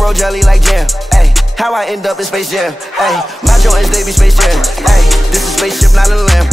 roll jelly like jam. Ayy, how I end up in Space Jam. Ayy, my joints, they be Space Jam. Ayy, this is spaceship, not a lamb.